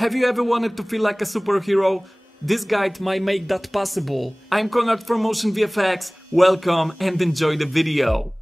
Have you ever wanted to feel like a superhero? This guide might make that possible. I'm Konrad from Motion VFX. Welcome and enjoy the video.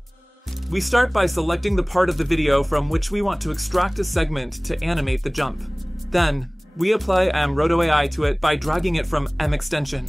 We start by selecting the part of the video from which we want to extract a segment to animate the jump. Then, we apply mRoto AI to it by dragging it from M extension.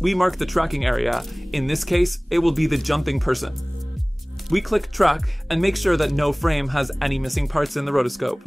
We mark the tracking area. In this case, it will be the jumping person. We click track and make sure that no frame has any missing parts in the rotoscope.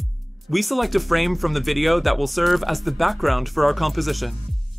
We select a frame from the video that will serve as the background for our composition.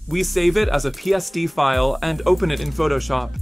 We save it as a PSD file and open it in Photoshop.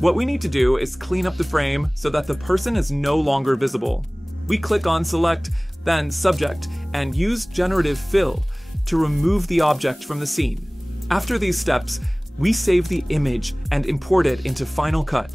What we need to do is clean up the frame so that the person is no longer visible. We click on Select, then Subject, and use Generative Fill to remove the object from the scene. After these steps, we save the image and import it into Final Cut.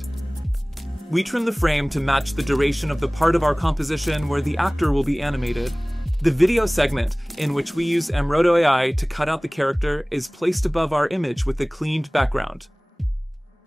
We trim the frame to match the duration of the part of our composition where the actor will be animated. The video segment, in which we use mRoto AI to cut out the character, is placed above our image with a cleaned background.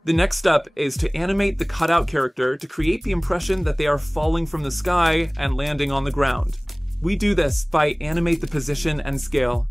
The next step is to animate the cutout character to create the impression that they are falling from the sky and landing on the ground. We do this by animate the position and scale.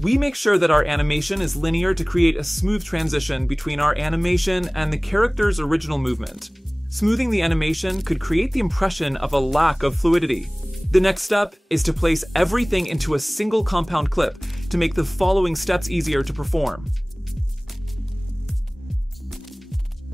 We make sure that our animation is linear to create a smooth transition between our animation and the character's original movement. Smoothing the animation could create the impression of a lack of fluidity. The next step is to place everything into a single compound clip to make the following steps easier to perform.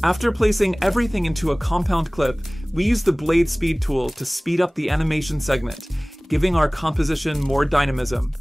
After placing everything into a compound clip, we use the blade speed tool to speed up the animation segment, giving our composition more dynamism.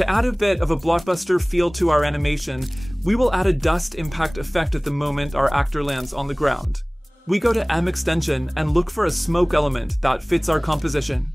To add a bit of a blockbuster feel to our animation, we will add a dust impact effect at the moment our actor lands on the ground. We go to mExtension and look for a smoke element that fits our composition.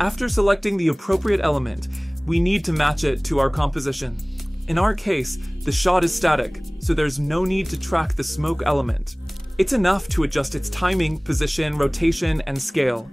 After selecting the appropriate element, we need to match it to our composition. In our case, the shot is static, so there's no need to track the smoke element. It's enough to adjust its timing, position, rotation, and scale.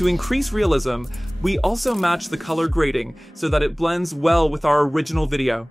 To increase realism, we also match the color grading so that it blends well with our original video.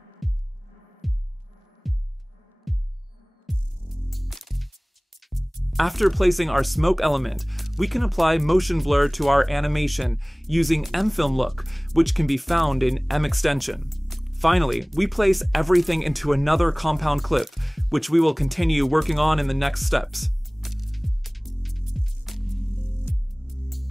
After placing our smoke element, we can apply motion blur to our animation using mFilm Look, which can be found in M Extension. Finally, we place everything into another compound clip, which we will continue working on in the next steps.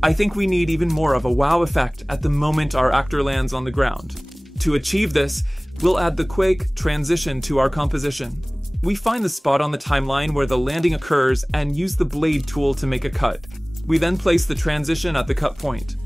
I think we need even more of a wow effect at the moment our actor lands on the ground. To achieve this, we'll add the Quake transition to our composition. We find the spot on the timeline where the landing occurs and use the blade tool to make a cut. We then place the transition at the cut point.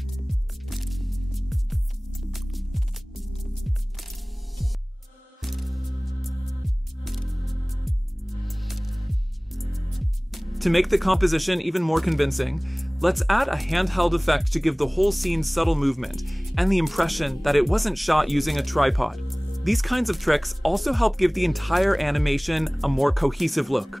To make the composition even more convincing, let's add a handheld effect to give the whole scene subtle movement and the impression that it wasn't shot using a tripod. These kinds of tricks also help give the entire animation a more cohesive look.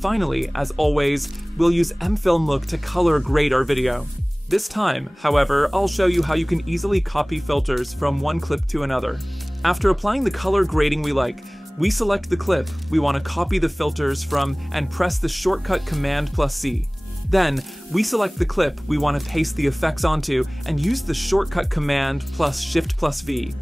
Finally, as always, we'll use mFilm Look to color grade our video. This time, however, I'll show you how you can easily copy filters from one clip to another. After applying the color grading we like, we select the clip we want to copy the filters from and press the shortcut Command plus C. Then, we select the clip we want to paste the effects onto and use the shortcut Command plus Shift plus V.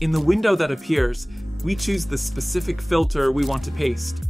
In the window that appears, we choose the specific filter we want to paste.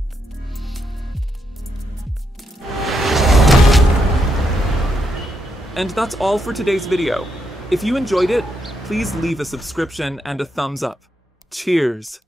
And that's all for today's video. If you enjoyed it, please leave a subscription and a thumbs up. Cheers!